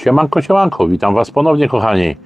Siemanko, siemanko, witam Was ponownie, kochani.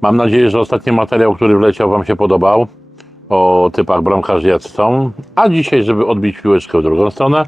Mam nadzieję, że ostatni materiał, który wleciał, Wam się podobał o typach bramkarzy jacy są. A dzisiaj, żeby odbić piłeczkę w drugą stronę,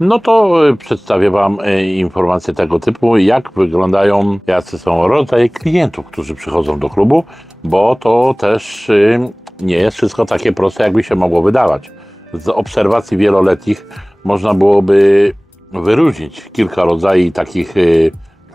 no to y, przedstawię Wam y, informacje tego typu, jak wyglądają, jacy są rodzaje klientów, którzy przychodzą do klubu, bo to też y, nie jest wszystko takie proste, jakby się mogło wydawać. Z obserwacji wieloletnich można byłoby wyróżnić kilka rodzajów takich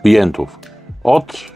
klientów. Od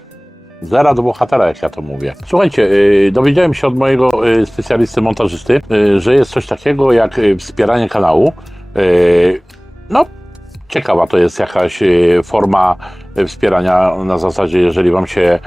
zera do bohatera, jak ja to mówię. Słuchajcie, y, dowiedziałem się od mojego y, specjalisty montażysty, y, że jest coś takiego jak wspieranie kanału. No, ciekawa to jest jakaś forma wspierania na zasadzie, jeżeli Wam się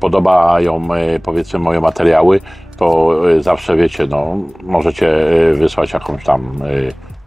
podobają powiedzmy moje materiały, to zawsze wiecie, no, możecie wysłać jakąś tam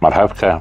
marchewkę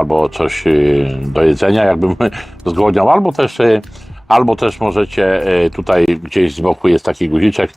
albo coś y, do jedzenia, jakbym zgłodniał, albo też, y, albo też możecie y, tutaj gdzieś z boku jest taki guziczek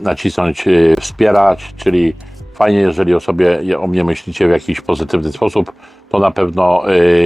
nacisnąć wspierać, czyli fajnie, jeżeli o sobie o mnie myślicie w jakiś pozytywny sposób, to na pewno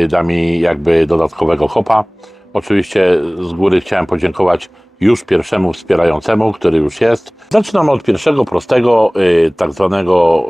da mi jakby dodatkowego hopa. Oczywiście z góry chciałem podziękować już pierwszemu wspierającemu, który już jest. Zaczynamy od pierwszego, prostego, y, tak zwanego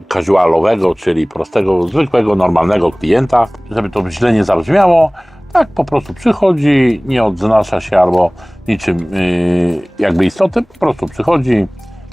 y, casualowego, czyli prostego, zwykłego, normalnego klienta. Żeby to źle nie zabrzmiało, tak po prostu przychodzi, nie odznacza się albo niczym y, jakby istoty, po prostu przychodzi,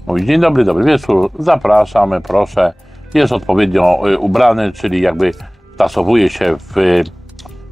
mówi dzień dobry, dobry wieczór, zapraszamy, proszę. Jest odpowiednio ubrany, czyli jakby wtasowuje się w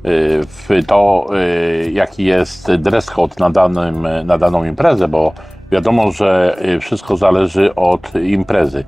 w to, y, jaki jest dress code na, danym, na daną imprezę, bo wiadomo, że y, wszystko zależy od imprezy,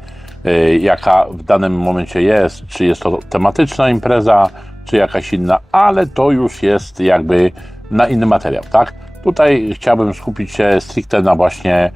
y, jaka w danym momencie jest, czy jest to tematyczna impreza, czy jakaś inna, ale to już jest jakby na inny materiał, tak? Tutaj chciałbym skupić się stricte na właśnie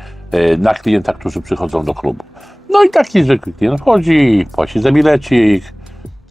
na klientach, którzy przychodzą do klubu. No i taki zwykły klient wchodzi, płaci za bilecik,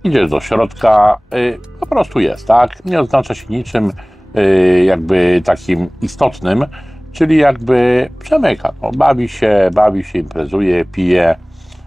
idziesz do środka, y, po prostu jest, tak? Nie oznacza się niczym y, jakby takim istotnym, czyli jakby przemyka. No, bawi się, bawi się, imprezuje, pije,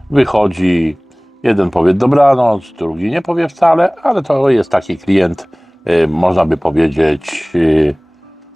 wychodzi. Jeden powie dobranoc, drugi nie powie wcale, ale to jest taki klient, y, można by powiedzieć,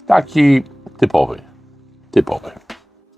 taki typowy. Typowy.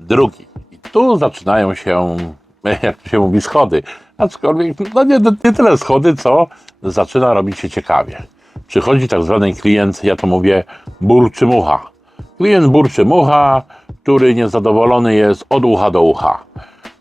Drugi. I tu zaczynają się, jak to się mówi, schody. Aczkolwiek, no nie, nie tyle schody, co zaczyna robić się ciekawie. Przychodzi tak zwany klient, ja to mówię, burczy mucha. Klient burczy mucha, który niezadowolony jest od ucha do ucha.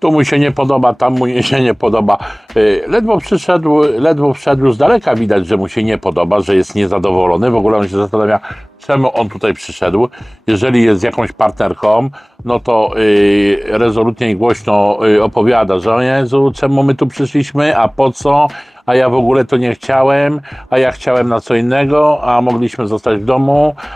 Tu mu się nie podoba, tam mu się nie podoba. Yy, Ledwo przyszedł, ledwo wszedł z daleka, widać, że mu się nie podoba, że jest niezadowolony. W ogóle on się zastanawia, czemu on tutaj przyszedł. Jeżeli jest jakąś partnerką, no to yy, rezolutnie i głośno yy, opowiada, że o Jezu, czemu my tu przyszliśmy, a po co, a ja w ogóle to nie chciałem, a ja chciałem na co innego, a mogliśmy zostać w domu,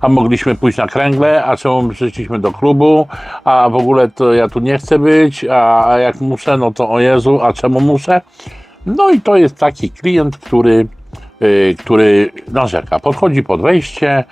a mogliśmy pójść na kręgle, a czemu my przyszliśmy do klubu, a w ogóle to ja tu nie chcę być, a, a jak muszę, no to o Jezu, a czemu muszę? No i to jest taki klient, który, yy, który narzeka. Podchodzi pod wejście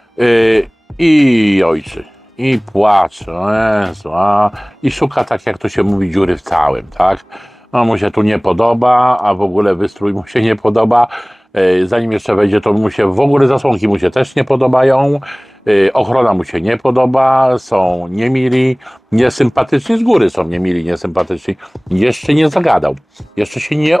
yy, i ojczy. I płacze, o Jezu, a, i szuka tak jak to się mówi dziury w całym, tak? No mu się tu nie podoba, a w ogóle wystrój mu się nie podoba. Yy, Zanim jeszcze wejdzie, to mu się w ogóle zasłonki mu się też nie podobają. Yy, Ochrona mu się nie podoba, są niemili, niesympatyczni, z góry są niemili, niesympatyczni. Jeszcze nie zagadał, jeszcze się nie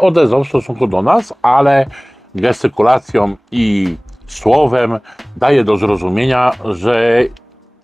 odezwał w stosunku do nas, ale gestykulacją i słowem daje do zrozumienia, że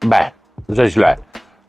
B, że źle.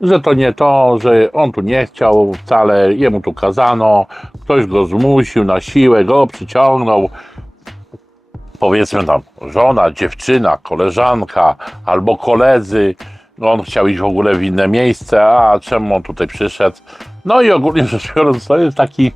Że to nie to, że on tu nie chciał wcale, jemu tu kazano, ktoś go zmusił na siłę, go przyciągnął, powiedzmy tam żona, dziewczyna, koleżanka albo koledzy, no on chciał iść w ogóle w inne miejsce, a czemu on tutaj przyszedł? No i ogólnie rzecz biorąc, to jest taki,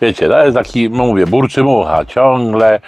wiecie, to jest taki, no mówię, burczy mucha, ciągle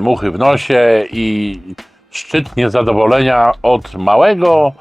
muchy w nosie i szczyt niezadowolenia od małego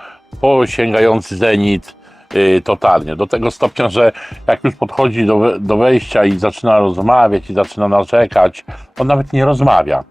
po sięgający zenit y, totalnie. Do tego stopnia, że jak już podchodzi do, do wejścia i zaczyna rozmawiać i zaczyna narzekać, on nawet nie rozmawia,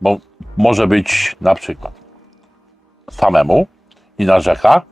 bo może być na przykład samemu i narzeka,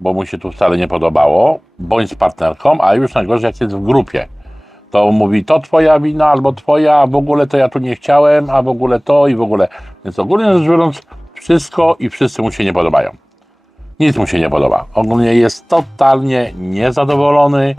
bo mu się tu wcale nie podobało, bądź z partnerką, a już najgorzej jak jest w grupie. To mówi, to twoja wina, albo twoja, a w ogóle to ja tu nie chciałem, a w ogóle to i w ogóle. Więc ogólnie rzecz biorąc, wszystko i wszyscy mu się nie podobają. Nic mu się nie podoba. Ogólnie jest totalnie niezadowolony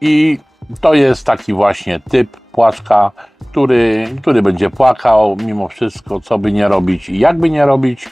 i to jest taki właśnie typ płaczka, który, który będzie płakał mimo wszystko, co by nie robić i jakby nie robić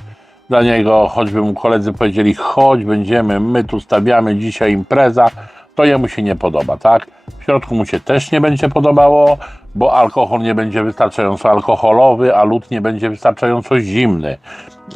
dla niego, choćby mu koledzy powiedzieli, chodź, będziemy, my tu stawiamy dzisiaj impreza, to jemu się nie podoba, tak? W środku mu się też nie będzie podobało, bo alkohol nie będzie wystarczająco alkoholowy, a lód nie będzie wystarczająco zimny.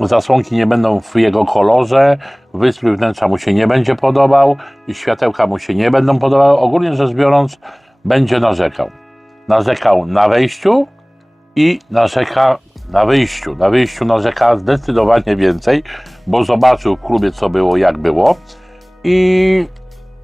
Zasłonki nie będą w jego kolorze, wystrój wnętrza mu się nie będzie podobał i światełka mu się nie będą podobały. Ogólnie rzecz biorąc, będzie narzekał. Narzekał na wejściu i narzeka na wyjściu. Na wyjściu narzeka zdecydowanie więcej, bo zobaczył w klubie, co było, jak było. I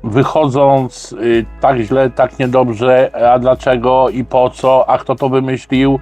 wychodząc y, tak źle, tak niedobrze, a dlaczego i po co, a kto to wymyślił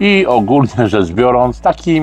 i ogólnie rzecz biorąc, taki,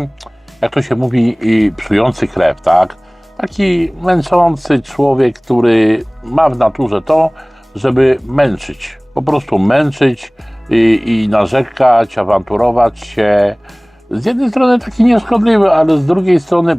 jak to się mówi, y, psujący krew, tak? Taki męczący człowiek, który ma w naturze to, żeby męczyć, po prostu męczyć i, i narzekać, awanturować się. Z jednej strony taki nieszkodliwy, ale z drugiej strony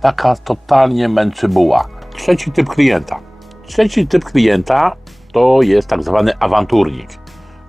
taka totalnie męczybuła. Trzeci typ klienta. Trzeci typ klienta to jest tak zwany awanturnik.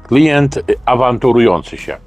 Klient y, awanturujący się.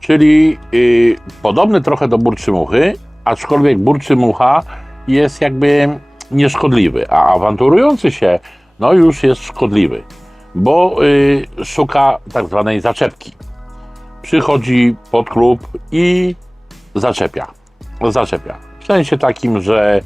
Czyli y, podobny trochę do burczymuchy, aczkolwiek burczymucha jest jakby nieszkodliwy, a awanturujący się no już jest szkodliwy, bo y, szuka tak zwanej zaczepki. Przychodzi pod klub i zaczepia. Zaczepia. W sensie takim, że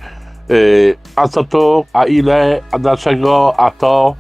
a co tu, a ile, a dlaczego, a to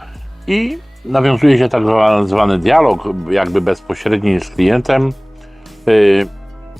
i nawiązuje się tak zwany dialog, jakby bezpośredni z klientem, y,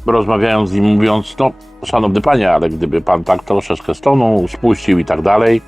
rozmawiając z nim, mówiąc, no szanowny panie, ale gdyby pan tak troszeczkę stonu spuścił i tak dalej,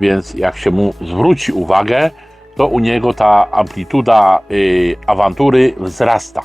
więc jak się mu zwróci uwagę, to u niego ta amplituda y, awantury wzrasta.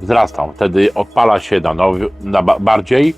Wzrasta. Wtedy odpala się na, now, na ba- bardziej,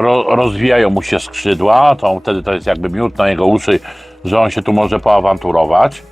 ro, rozwijają mu się skrzydła, to wtedy to jest jakby miód na jego uszy, że on się tu może poawanturować.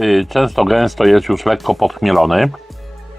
Y, często gęsto jest już lekko podchmielony,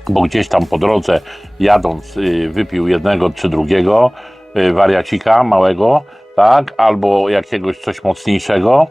bo gdzieś tam po drodze jadąc y, wypił jednego czy drugiego y, wariacika małego, tak, albo jakiegoś coś mocniejszego.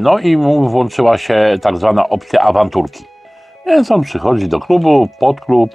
No i mu włączyła się tak zwana opcja awanturki. Więc on przychodzi do klubu, pod klub,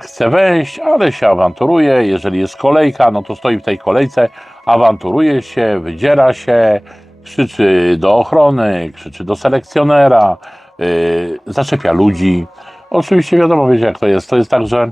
chce wejść, ale się awanturuje. Jeżeli jest kolejka, no to stoi w tej kolejce, awanturuje się, wydziera się, krzyczy do ochrony, krzyczy do selekcjonera, y, zaczepia ludzi. Oczywiście wiadomo, wiecie jak to jest. To jest tak, że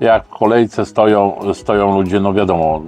jak w kolejce stoją, stoją ludzie, no wiadomo,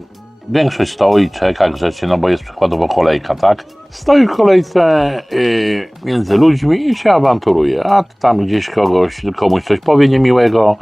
większość stoi, czeka grzecznie, no bo jest przykładowo kolejka, tak? Stoi w kolejce y, między ludźmi i się awanturuje, a tam gdzieś kogoś, komuś coś powie niemiłego,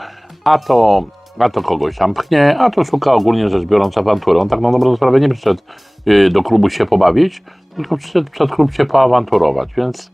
a to, a to kogoś tam pchnie, a to szuka ogólnie rzecz biorąc awantury. On tak na dobrą sprawę nie przyszedł y, do klubu się pobawić, tylko przyszedł przed klub się poawanturować, więc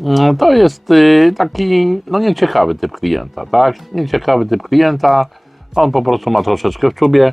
mm, to jest y, taki, no nieciekawy typ klienta, tak? Nieciekawy typ klienta, on po prostu ma troszeczkę w czubie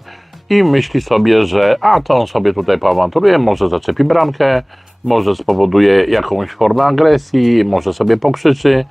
i myśli sobie, że a to on sobie tutaj poawanturuje, może zaczepi bramkę, może spowoduje jakąś formę agresji, może sobie pokrzyczy,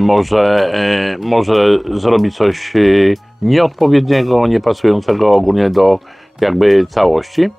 może, y, może zrobi coś y, nieodpowiedniego, niepasującego ogólnie do jakby całości.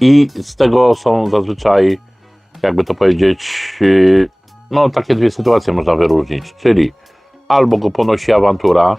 I z tego są zazwyczaj, jakby to powiedzieć, yy, no takie dwie sytuacje można wyróżnić, czyli albo go ponosi awantura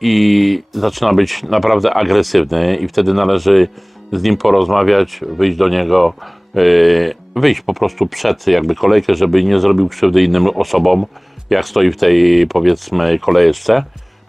i zaczyna być naprawdę agresywny i wtedy należy z nim porozmawiać, wyjść do niego, yy, wyjść po prostu przed jakby kolejkę, żeby nie zrobił krzywdy innym osobom, jak stoi w tej powiedzmy kolejeczce.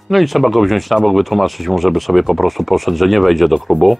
No i trzeba go wziąć na bok, wytłumaczyć mu, żeby sobie po prostu poszedł, że nie wejdzie do klubu,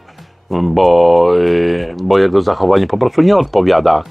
bo, y, bo jego zachowanie po prostu nie odpowiada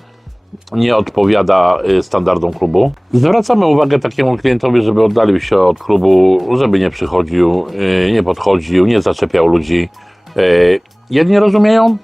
nie odpowiada y, standardom klubu. Zwracamy uwagę takiemu klientowi, żeby oddalił się od klubu, żeby nie przychodził, y, nie podchodził, nie zaczepiał ludzi. Y, Jedni rozumieją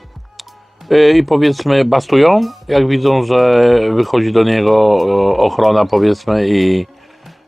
i powiedzmy bastują, jak widzą, że wychodzi do niego ochrona powiedzmy i,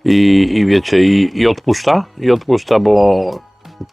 i, i wiecie, i, i odpuszcza, i odpuszcza, bo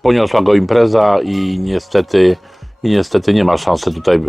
poniosła go impreza i niestety, i niestety nie ma szansy tutaj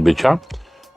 bycia.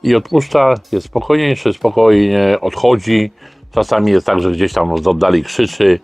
I odpuszcza, jest spokojniejszy, spokojnie odchodzi. Czasami jest tak, że gdzieś tam z oddali krzyczy,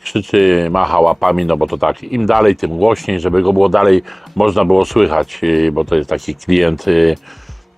krzyczy, macha łapami, no bo to tak, im dalej, tym głośniej, żeby go było dalej można było słychać, y, bo to jest taki klient y,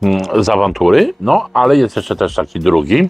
mm, z awantury. No, ale jest jeszcze też taki drugi,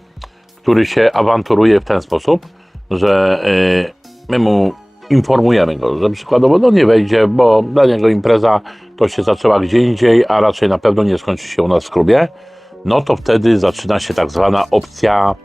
który się awanturuje w ten sposób, że y, my mu informujemy go, że przykładowo no nie wejdzie, bo dla niego impreza to się zaczęła gdzie indziej, a raczej na pewno nie skończy się u nas w klubie. No to wtedy zaczyna się tak zwana opcja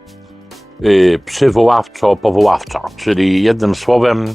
y, przywoławczo-powoławcza, czyli jednym słowem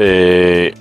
y,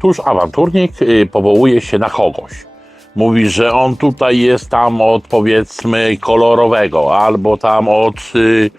tuż awanturnik y, powołuje się na kogoś. Mówi, że on tutaj jest tam od powiedzmy kolorowego, albo tam od, y,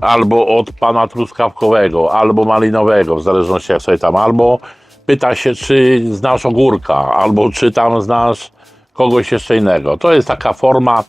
albo od pana truskawkowego, albo malinowego, w zależności jak sobie tam, albo pyta się, czy znasz ogórka, albo czy tam znasz kogoś jeszcze innego. To jest taka forma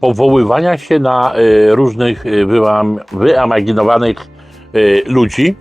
powoływania się na y, różnych y, wyam- wyimaginowanych y, ludzi,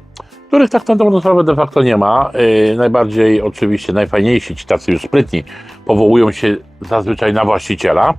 których tak na dobrą sprawę de facto nie ma. Najbardziej oczywiście najfajniejsi, ci tacy już sprytni, powołują się zazwyczaj na właściciela.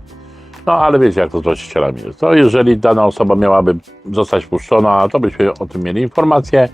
No ale wiecie, jak to z właścicielami jest. To jeżeli dana osoba miałaby zostać puszczona, to byśmy o tym mieli informację.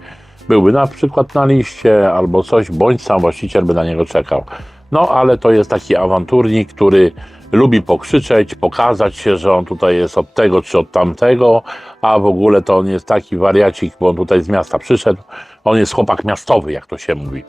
Byłby na przykład na liście albo coś, bądź sam właściciel by na niego czekał. No ale to jest taki awanturnik, który lubi pokrzyczeć, pokazać się, że on tutaj jest od tego czy od tamtego, a w ogóle to on jest taki wariacik, bo on tutaj z miasta przyszedł. On jest chłopak miastowy, jak to się mówi.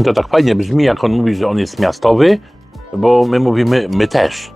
I To tak fajnie brzmi, jak on mówi, że on jest miastowy, bo my mówimy, my też.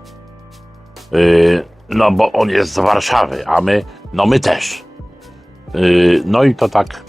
Yy, no bo on jest z Warszawy, a my, no my też. Yy, no i to tak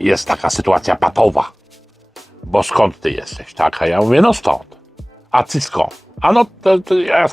jest taka sytuacja patowa. Bo skąd ty jesteś, tak? A ja mówię, no stąd. A ty skąd? A no to, to ja.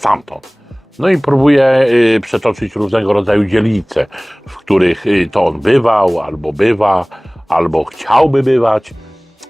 No i próbuję y, przetoczyć różnego rodzaju dzielnice, w których y, to on bywał, albo bywa, albo chciałby bywać.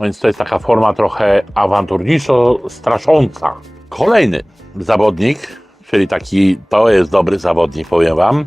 Więc to jest taka forma trochę awanturniczo-strasząca. Kolejny zawodnik, czyli taki, to jest dobry zawodnik, powiem Wam.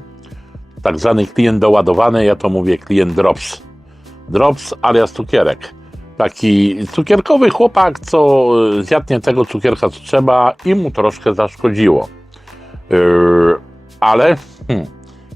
Tak zwany klient doładowany, ja to mówię klient drops. Drops alias cukierek. Taki cukierkowy chłopak, co zjadł nie tego cukierka, co trzeba i mu troszkę zaszkodziło. Yy, ale hmm,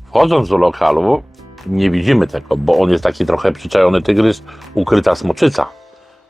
wchodząc do lokalu, nie widzimy tego, bo on jest taki trochę przyczajony tygrys, ukryta smoczyca,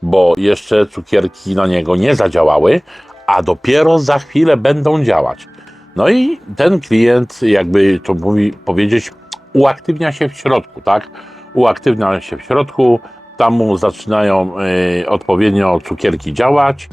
bo jeszcze cukierki na niego nie zadziałały, a dopiero za chwilę będą działać. No i ten klient, jakby to mówi powiedzieć, uaktywnia się w środku, tak? Uaktywnia się w środku, tam mu zaczynają y, odpowiednio cukierki działać,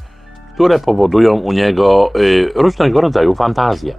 które powodują u niego y, różnego rodzaju fantazje.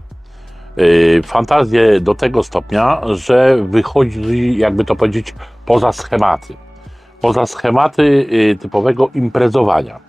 Y, fantazje do tego stopnia, że wychodzi, jakby to powiedzieć, poza schematy. Poza schematy typowego imprezowania.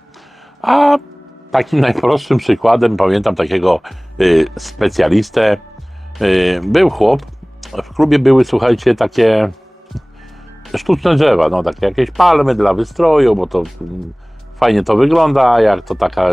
A takim najprostszym przykładem, pamiętam takiego specjalistę, był chłop, w klubie były, słuchajcie, takie sztuczne drzewa, no takie jakieś palmy dla wystroju, bo to mm, fajnie to wygląda, jak to taka,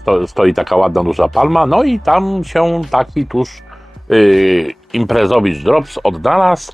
sto, stoi taka ładna, duża palma, no i tam się taki tuż yy, imprezowicz Drops odnalazł,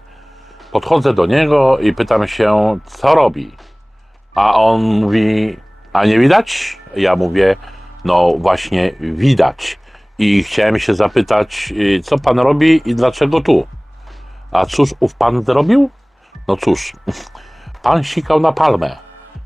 podchodzę do niego i pytam się, co robi, a on mówi, a nie widać? Ja mówię, no właśnie widać i chciałem się zapytać, yy, co pan robi i dlaczego tu? A cóż ów pan zrobił? No cóż, pan sikał na palmę.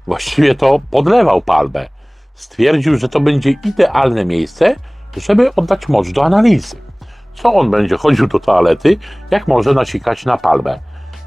Właściwie to podlewał palmę. Stwierdził, że to będzie idealne miejsce, żeby oddać mocz do analizy. Co on będzie chodził do toalety, jak może nasikać na palmę?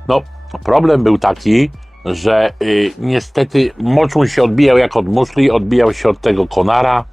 No, problem był taki, że y, niestety mocz się odbijał jak od muszli, odbijał się od tego konara,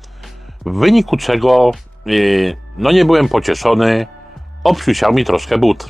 w wyniku czego y, no nie byłem pocieszony, obsiusiał mi troszkę but.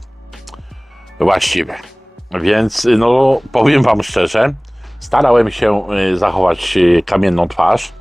Właściwie. Więc no powiem Wam szczerze, starałem się y, zachować y, kamienną twarz.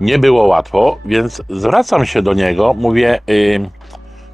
Nie było łatwo, więc zwracam się do niego, mówię, y,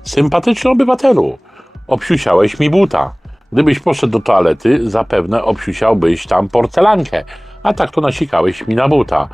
sympatyczny obywatelu, obsiusiałeś mi buta. Gdybyś poszedł do toalety, zapewne obsiusiałbyś tam porcelankę, a tak to nasikałeś mi na buta.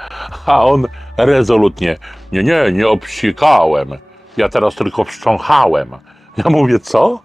A on rezolutnie, nie, nie, nie obsikałem, ja teraz tylko wstrząchałem. Ja mówię, co?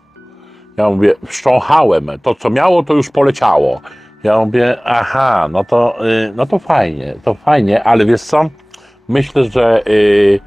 Ja mówię, wstrząchałem, to co miało, to już poleciało. Ja mówię, aha, no to, y, no to fajnie, to fajnie, ale wiesz co? Myślę, że y,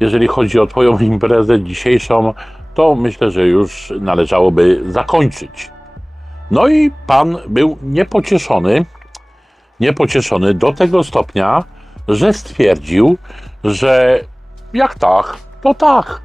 jeżeli chodzi o Twoją imprezę dzisiejszą, to myślę, że już należałoby zakończyć. No i pan był niepocieszony, niepocieszony do tego stopnia, że stwierdził, że jak tak, to tak.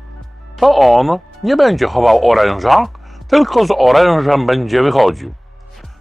to on nie będzie chował oręża, tylko z orężem będzie wychodził.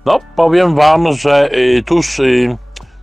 No, powiem wam, że y, tuż y,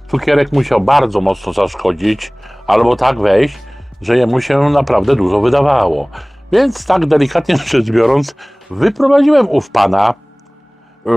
cukierek musiał bardzo mocno zaszkodzić, albo tak wejść, że jemu się naprawdę dużo wydawało. Więc tak delikatnie rzecz biorąc, wyprowadziłem ów pana y,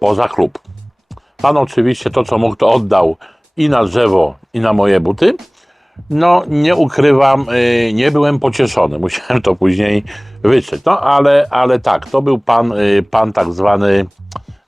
poza klub. Pan oczywiście to, co mógł, to oddał i na drzewo, i na moje buty. No, nie ukrywam, y, nie byłem pocieszony. Musiałem to później wytrzeć. No, ale, ale tak, to był pan, y, pan tak zwany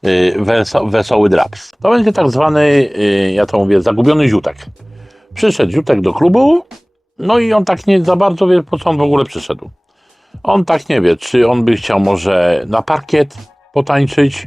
y, weso, wesoły draps. To będzie tak zwany, ja to mówię, zagubiony ziutek. Przyszedł ziutek do klubu, no i on tak nie za bardzo wie, po co on w ogóle przyszedł. On tak nie wie, czy on by chciał może na parkiet potańczyć,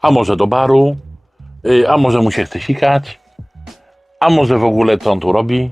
a może do baru, a może mu się chce sikać, a może w ogóle co on tu robi.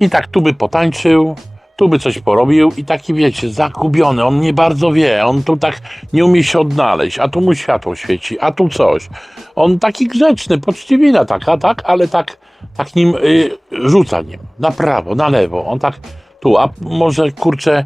I tak tu by potańczył, tu by coś porobił i taki wiecie, zagubiony, on nie bardzo wie, on tu tak nie umie się odnaleźć, a tu mu światło świeci, a tu coś. On taki grzeczny, poczciwina taka, tak, ale tak, tak nim y, rzuca nim, na prawo, na lewo, on tak tu, a może kurczę,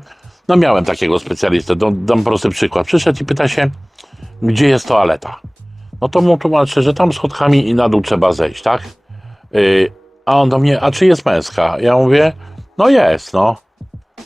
no miałem takiego specjalistę, dam, dam prosty przykład, przyszedł i pyta się, gdzie jest toaleta? No to mu tłumaczę, że tam schodkami i na dół trzeba zejść, tak? Y, a on do mnie, a czy jest męska? Ja mówię, no jest, no.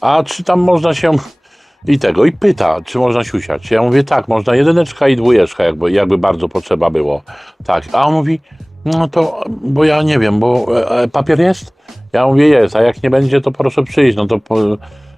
A czy tam można się i tego, i pyta, czy można siusiać. Ja mówię, tak, można jedyneczka i dwójeczka, jakby, jakby bardzo potrzeba było. Tak, a on mówi, no to, bo ja nie wiem, bo e, e, papier jest? Ja mówię, jest, a jak nie będzie, to proszę przyjść, no to po,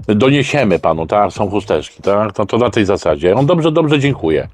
doniesiemy panu, tak, są chusteczki, tak, no to na tej zasadzie. On dobrze, dobrze, dziękuję.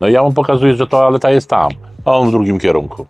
No ja mu pokazuję, że toaleta jest tam, a on w drugim kierunku.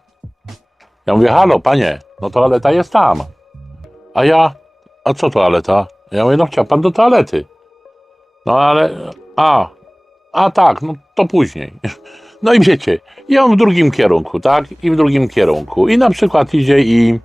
Ja mówię, halo, panie, no toaleta jest tam. A ja, a co toaleta? Ja mówię, no chciał pan do toalety. No ale, a, a tak, no to później. No i wiecie, i on w drugim kierunku, tak? I w drugim kierunku. I na przykład idzie i,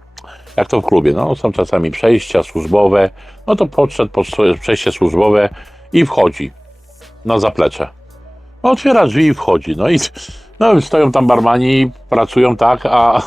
jak to w klubie, no są czasami przejścia służbowe, no to podszedł pod przejście służbowe i wchodzi na zaplecze. No, otwiera drzwi i wchodzi. No i no, stoją tam barmani, pracują tak, a,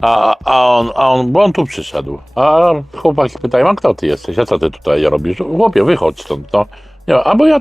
a, a, on, a on, bo on tu przyszedł. A chłopaki pytają, a kto ty jesteś? A co ty tutaj robisz? Chłopie, wychodź stąd. No, nie, a bo ja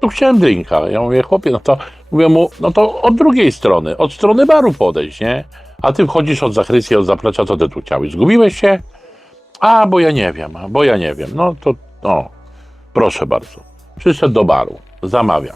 tu chciałem drinka. Ja mówię, chłopie, no to mówię mu, no to od drugiej strony, od strony baru podejść, nie? A ty wchodzisz od zachrystii, od zaplecza, co ty tu chciałeś? Zgubiłeś się? A, bo ja nie wiem, bo ja nie wiem. No to, no, proszę bardzo. Przyszedł do baru, zamawia.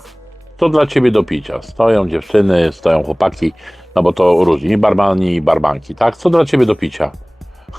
To dla ciebie do picia. Stoją dziewczyny, stoją chłopaki, no bo to różni, barmani, i barbanki, tak? Co dla ciebie do picia?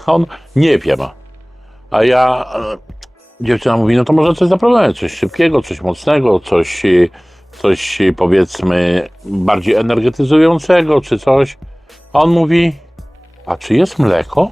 On nie wiem. A ja, e, dziewczyna mówi, no to może coś zaproponować, coś szybkiego, coś mocnego, coś, e, coś e, powiedzmy bardziej energetyzującego, czy coś. A on mówi, a czy jest mleko?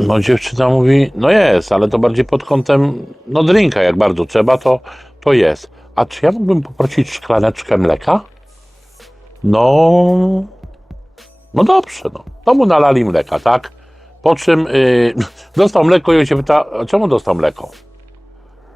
No dziewczyna mówi, no jest, ale to bardziej pod kątem, no drinka, jak bardzo trzeba, to, to jest. A czy ja mógłbym poprosić szklaneczkę mleka? No, no dobrze, no. To mu nalali mleka, tak? Po czym yy, dostał mleko i on się pyta, a czemu dostał mleko?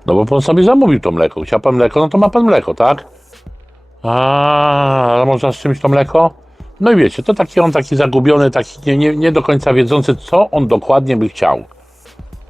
No bo pan sobie zamówił to mleko. Chciał pan mleko, no to ma pan mleko, tak? A, a można z czymś to mleko? No i wiecie, to taki on taki zagubiony, taki nie, nie, nie do końca wiedzący, co on dokładnie by chciał.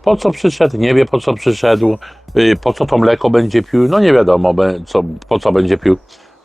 Po co przyszedł? Nie wie po co przyszedł. Yy, po co to mleko będzie pił? No nie wiadomo, co, po co będzie pił.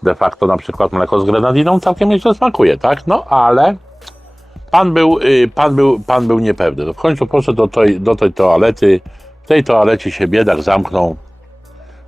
De facto na przykład mleko z grenadiną całkiem nieźle smakuje, tak? No ale pan był, yy, pan był, pan był niepewny. W końcu poszedł do tej, do tej toalety. W tej toalecie się biedak zamknął.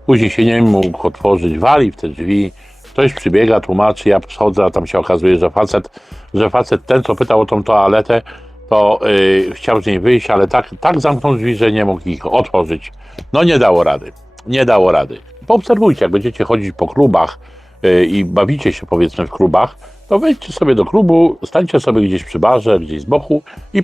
Później się nie mógł otworzyć, wali w te drzwi. Ktoś przybiega, tłumaczy, ja schodzę, a tam się okazuje, że facet, że facet ten, co pytał o tą toaletę, to yy, chciał z niej wyjść, ale tak, tak zamknął drzwi, że nie mógł ich otworzyć. No nie dało rady. Nie dało rady. Poobserwujcie, jak będziecie chodzić po klubach yy, i bawicie się powiedzmy w klubach, to wejdźcie sobie do klubu, stańcie sobie gdzieś przy barze, gdzieś z boku i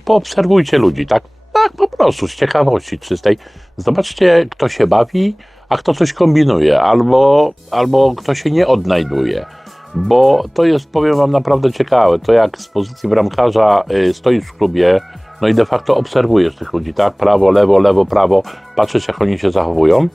poobserwujcie ludzi, tak? Tak, po prostu, z ciekawości czystej. Zobaczcie, kto się bawi, a kto coś kombinuje, albo, albo kto się nie odnajduje. Bo to jest, powiem Wam, naprawdę ciekawe. To jak z pozycji bramkarza y, stoisz w klubie, no i de facto obserwujesz tych ludzi, tak? Prawo, lewo, lewo, prawo, patrzysz, jak oni się zachowują,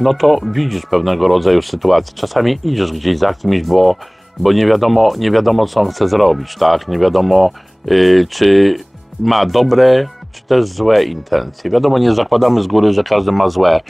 no to widzisz pewnego rodzaju sytuacje. Czasami idziesz gdzieś za kimś, bo, bo nie, wiadomo, nie wiadomo, co on chce zrobić, tak? Nie wiadomo, y, czy ma dobre, czy też złe intencje. Wiadomo, nie zakładamy z góry, że każdy ma złe,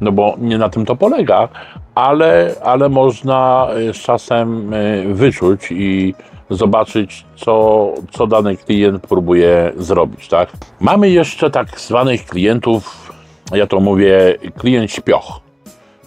no bo nie na tym to polega, ale, ale można y, z czasem y, wyczuć i zobaczyć, co, co dany klient próbuje zrobić, tak? Mamy jeszcze tak zwanych klientów, ja to mówię, klient śpioch.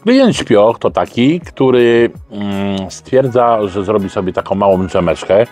Klient śpioch to taki, który mm, stwierdza, że zrobi sobie taką małą dżemeczkę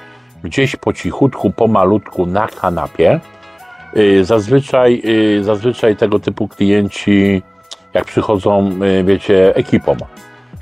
gdzieś po cichutku, pomalutku na kanapie. Y, Zazwyczaj, zazwyczaj tego typu klienci, jak przychodzą, y, wiecie, ekipą,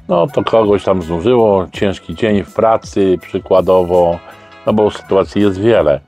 no to kogoś tam znużyło, ciężki dzień w pracy przykładowo, no bo sytuacji jest wiele.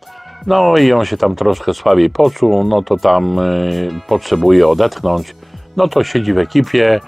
No i on się tam troszkę słabiej poczuł, no to tam y, potrzebuje odetchnąć, no to siedzi w ekipie,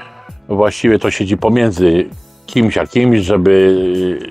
właściwie to siedzi pomiędzy kimś a kimś, żeby,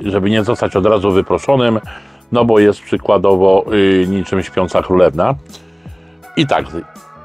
żeby nie zostać od razu wyproszonym, no bo jest przykładowo y, niczym śpiąca królewna. I tak,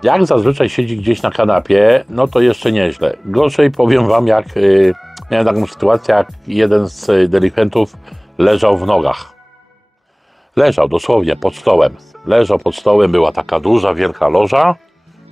jak zazwyczaj siedzi gdzieś na kanapie, no to jeszcze nieźle. Gorzej powiem wam, jak y, miałem taką sytuację, jak jeden z y, delikwentów leżał w nogach. Leżał dosłownie pod stołem. Leżał pod stołem, była taka duża, wielka loża.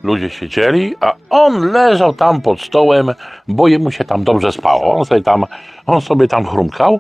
Ludzie siedzieli, a on leżał tam pod stołem, bo jemu się tam dobrze spało. On sobie tam, on sobie tam chrumkał.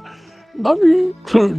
No i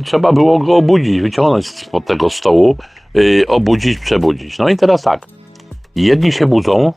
trzeba było go obudzić, wyciągnąć spod tego stołu, yy, obudzić, przebudzić. No i teraz tak, jedni się budzą,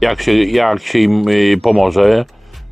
jak się, jak się im yy, pomoże,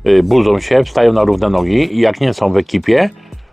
yy, budzą się, wstają na równe nogi i jak nie są w ekipie,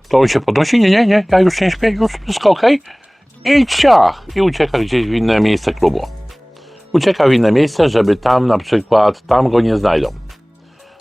to on się podnosi, nie, nie, nie, ja już nie śpię, już wszystko okej. I ciach, i ucieka gdzieś w inne miejsce klubu. Ucieka w inne miejsce, żeby tam na przykład, tam go nie znajdą.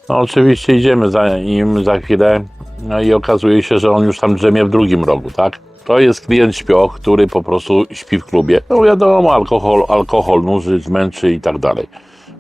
No oczywiście idziemy za nim za chwilę, no i okazuje się, że on już tam drzemie w drugim rogu, tak? To jest klient śpioch, który po prostu śpi w klubie. No wiadomo, alkohol, alkohol nuży, zmęczy i tak dalej.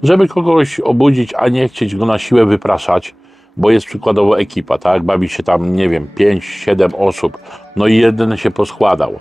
Żeby kogoś obudzić, a nie chcieć go na siłę wypraszać, bo jest przykładowo ekipa, tak? Bawi się tam, nie wiem, 5-7 osób, no i jeden się poskładał.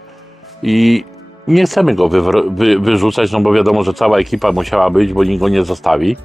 I nie chcemy go wywr- wy, wyrzucać, no bo wiadomo, że cała ekipa musiała być, bo nikt go nie zostawi.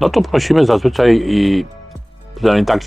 No to prosimy zazwyczaj i przynajmniej tak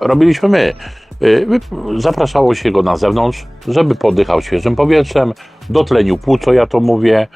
robiliśmy my. Y, wy- Zapraszało się go na zewnątrz, żeby podychał świeżym powietrzem, dotlenił płuco, ja to mówię.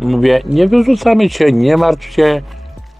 Mówię, nie wyrzucamy cię, nie martw się,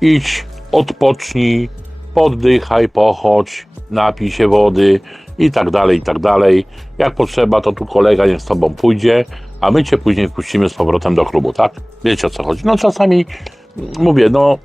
idź, odpocznij, poddychaj, pochodź, napij się wody i tak dalej, i tak dalej. Jak potrzeba, to tu kolega z tobą pójdzie, a my cię później wpuścimy z powrotem do klubu, tak? Wiecie o co chodzi. No czasami mówię, no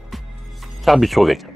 trzeba być człowiekiem.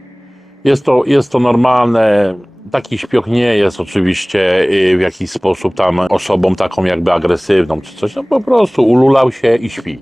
Jest to, jest to normalne. Taki śpioch nie jest oczywiście y, w jakiś sposób tam osobą taką jakby agresywną czy coś. No po prostu ululał się i śpi.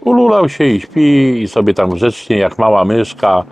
Ululał się i śpi i sobie tam grzecznie jak mała myszka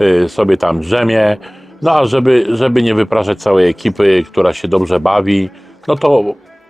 y, sobie tam drzemie. No a żeby, żeby nie wypraszać całej ekipy, która się dobrze bawi, no to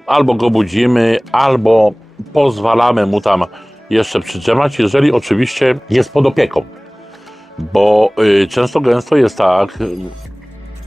albo go budzimy, albo pozwalamy mu tam jeszcze przydrzemać, jeżeli oczywiście jest pod opieką. Bo y, często gęsto jest tak,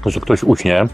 że ktoś uśnie,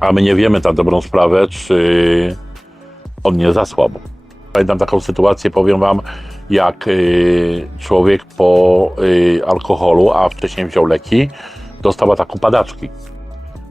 a my nie wiemy na dobrą sprawę, czy on nie zasłabł. Pamiętam taką sytuację, powiem Wam, jak y, człowiek po y, alkoholu, a wcześniej wziął leki, dostał ataku padaczki.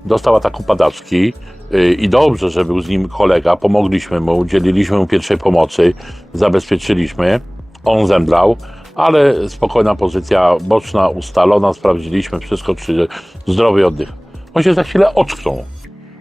Dostał ataku padaczki y, i dobrze, że był z nim kolega, pomogliśmy mu, udzieliliśmy mu pierwszej pomocy, zabezpieczyliśmy, on zemdlał, ale spokojna pozycja boczna, ustalona, sprawdziliśmy wszystko, czy zdrowy oddech. On się za chwilę ocknął,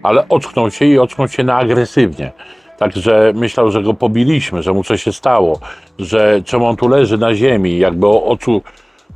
ale ocknął się i ocknął się na agresywnie. Także myślał, że go pobiliśmy, że mu coś się stało, że czemu on tu leży na ziemi, jakby o oczu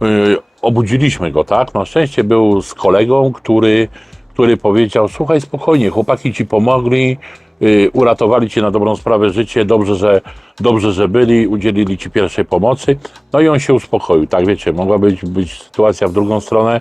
yy, obudziliśmy go, tak? Na szczęście był z kolegą, który, który powiedział, słuchaj spokojnie, chłopaki ci pomogli, yy, uratowali ci na dobrą sprawę życie, dobrze że, dobrze, że byli, udzielili ci pierwszej pomocy, no i on się uspokoił, tak wiecie, mogła być, być sytuacja w drugą stronę,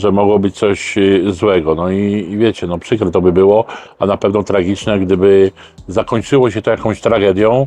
że mogło być coś y, złego. No i, i wiecie, no przykre to by było, a na pewno tragiczne, gdyby zakończyło się to jakąś tragedią,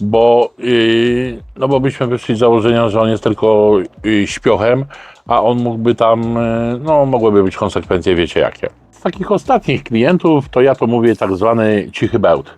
bo, yy, no bo byśmy wyszli z założenia, że on jest tylko yy, śpiochem, a on mógłby tam, yy, no mogłyby być konsekwencje, wiecie jakie. Z takich ostatnich klientów, to ja to mówię tak zwany cichy bełt.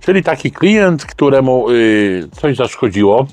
Czyli taki klient, któremu yy, coś zaszkodziło,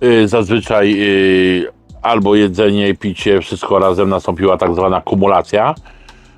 yy, zazwyczaj yy, albo jedzenie, picie, wszystko razem nastąpiła tak zwana kumulacja.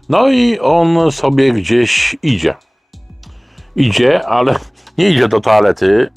No i on sobie gdzieś idzie. Idzie, ale nie idzie do toalety,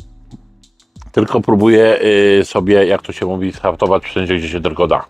tylko próbuje y, sobie, jak to się mówi, schaftować wszędzie, gdzie się tylko da.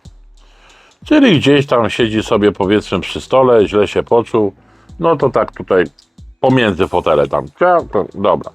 Czyli gdzieś tam siedzi sobie powiedzmy przy stole, źle się poczuł, no to tak tutaj pomiędzy fotele tam, dobra.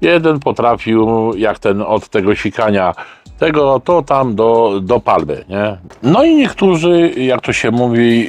Jeden potrafił, jak ten od tego sikania, tego to tam do, do palmy, nie? No i niektórzy, jak to się mówi,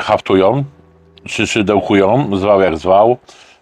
haftują, czy szydełkują, zwał jak zwał,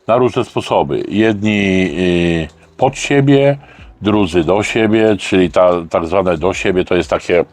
na różne sposoby. Jedni y, pod siebie, drudzy do siebie, czyli ta, tak zwane do siebie to jest takie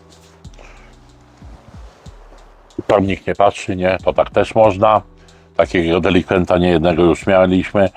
tam nikt nie patrzy, nie? To tak też można. Takiego delikwenta nie jednego już mieliśmy,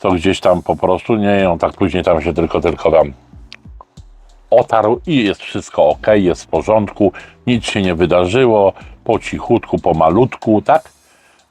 to gdzieś tam po prostu, nie, on tak później tam się tylko, tylko tam otarł i jest wszystko ok, jest w porządku, nic się nie wydarzyło, po cichutku, po malutku, tak?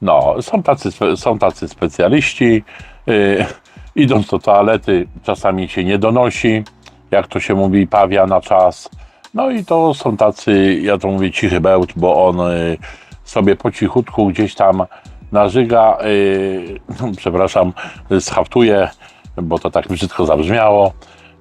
No, są tacy, są tacy specjaliści, yy, idąc do toalety, czasami się nie donosi, jak to się mówi, pawia na czas. No i to są tacy, ja to mówię, cichy bełt, bo on y, sobie po cichutku gdzieś tam nażyga, y, przepraszam, schaftuje, bo to tak brzydko zabrzmiało.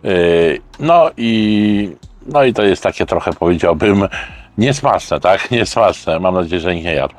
Y, no i, no i to jest takie trochę, powiedziałbym, niesmaczne, tak? Niesmaczne. Mam nadzieję, że nikt nie jadł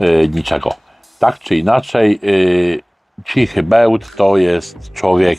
y, niczego. Tak czy inaczej, y, cichy bełt to jest człowiek,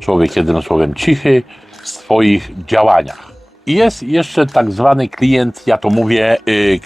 człowiek jednym słowem cichy w swoich działaniach. I jest jeszcze tak zwany klient, ja to mówię,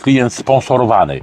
klient sponsorowany.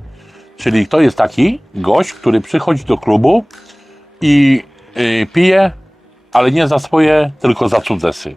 Czyli to jest taki gość, który przychodzi do klubu i pije, ale nie za swoje, tylko za cudzesy.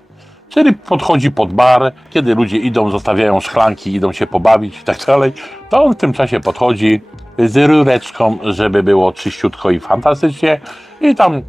Czyli podchodzi pod bar, kiedy ludzie idą, zostawiają szklanki, idą się pobawić i tak dalej, to on w tym czasie podchodzi z rureczką, żeby było czyściutko i fantastycznie i tam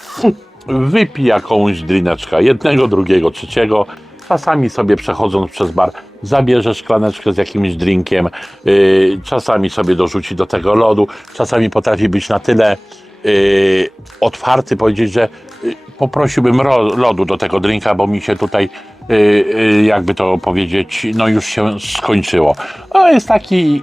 wypij jakąś drineczkę, jednego, drugiego, trzeciego. Czasami sobie przechodząc przez bar zabierze szklaneczkę z jakimś drinkiem, yy, czasami sobie dorzuci do tego lodu, czasami potrafi być na tyle yy, otwarty, powiedzieć, że yy, poprosiłbym ro- lodu do tego drinka, bo mi się tutaj, yy, yy, jakby to powiedzieć, no już się skończyło. To jest taki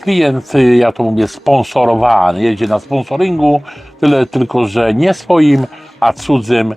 klient, ja to mówię, sponsorowany, jedzie na sponsoringu, tyle tylko, że nie swoim, a cudzym.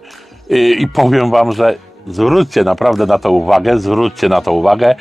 I powiem Wam, że zwróćcie naprawdę na to uwagę, zwróćcie na to uwagę,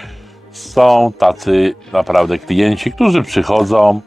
są tacy naprawdę klienci, którzy przychodzą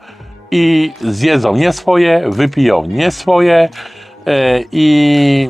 i zjedzą nie swoje, wypiją nie swoje e, i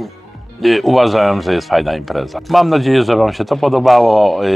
e, uważałem, że jest fajna impreza. Mam nadzieję, że Wam się to podobało e,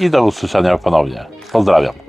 i do usłyszenia ponownie. Pozdrawiam.